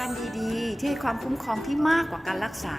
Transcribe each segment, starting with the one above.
กันดีๆ ที่ให้ความคุ้มครองที่มากกว่าการรักษา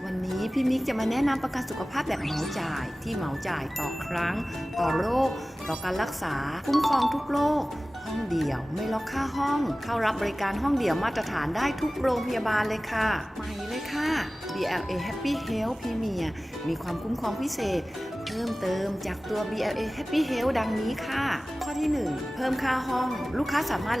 วันนี้พี่มิกจะมาแนะนำประกันสุขภาพแบบเหมาจ่าย ที่เหมาจ่ายต่อครั้ง ต่อโรค ต่อการรักษา คุ้มครองทุกโรค ห้องเดี่ยว ไม่ล็อกค่าห้อง เข้ารับบริการห้องเดี่ยวมาตรฐานได้ทุกโรงพยาบาลเลยค่ะใหม่เลยค่ะ BLA Happy Health Premier มีความคุ้มครองพิเศษ เพิ่มเติมจากตัว BLA Happy Health ดังนี้ค่ะ ข้อที่ 1 เพิ่มค่าห้อง ลูกค้าสามารถ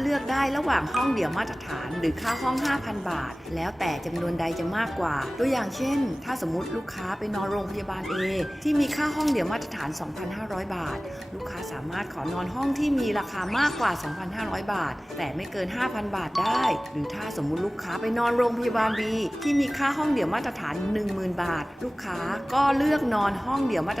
เลือกได้ระหว่างห้องเดี่ยวมาตรฐาน หรือค่าห้อง 5,000 บาท แล้วแต่จำนวนใดจะมากกว่า ตัวอย่างเช่น ถ้าสมมติลูกค้าไปนอนโรงพยาบาล A ที่มีค่าห้องเดี่ยวมาตรฐาน 2,500 บาท ลูกค้าสามารถขอนอนห้องที่มีราคามากกว่า2,500 บาท แต่ไม่เกิน 5,000 บาทได้ หรือถ้าสมมุติลูกค้าไปนอนโรงพยาบาล B ที่มีค่าห้องเดี่ยวมาตรฐาน 10,000 บาท ลูกค้าก็เลือกนอนห้องเดี่ยวมาต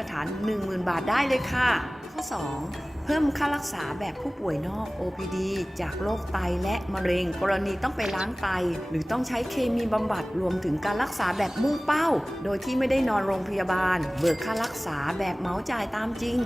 รฐาน 10,000 บาทได้เลยค่ะ ข้อ 2เพิ่มค่ารักษาแบบผู้ป่วยนอก OPD จากโรคไตและมะเร็ง กรณีต้องไปล้างไต หรือต้องใช้เคมีบำบัดรวมถึงการรักษาแบบมุ่งเป้า โดยที่ไม่ได้นอนโรงพยาบาล เบิกค่ารักษาแบบเหมาจ่ายตามจริง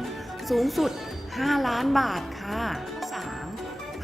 สูงสุด 5 ล้านบาทค่ะ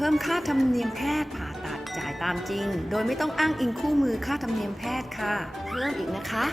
พิ่มค่าธรรมเนียมแพทย์ผ่าตัดจ่ายตามจริง โดยไม่ต้องอ้างอิงคู่มือค่าธรรมเนียมแพทย์ค่ะ เพิ่มอีกนะคะ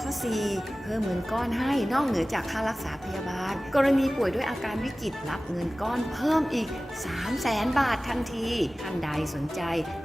ข้อ 4 เพิ่มเงินก้อนให้นอกเหนือจากค่ารักษาพยาบาล กรณีป่วยด้วยอาการวิกฤตรับเงินก้อนเพิ่มอีก 3 0 0แสนบาททันที ท่านใดสนใจ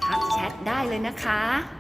ทักแชทได้เลยนะคะ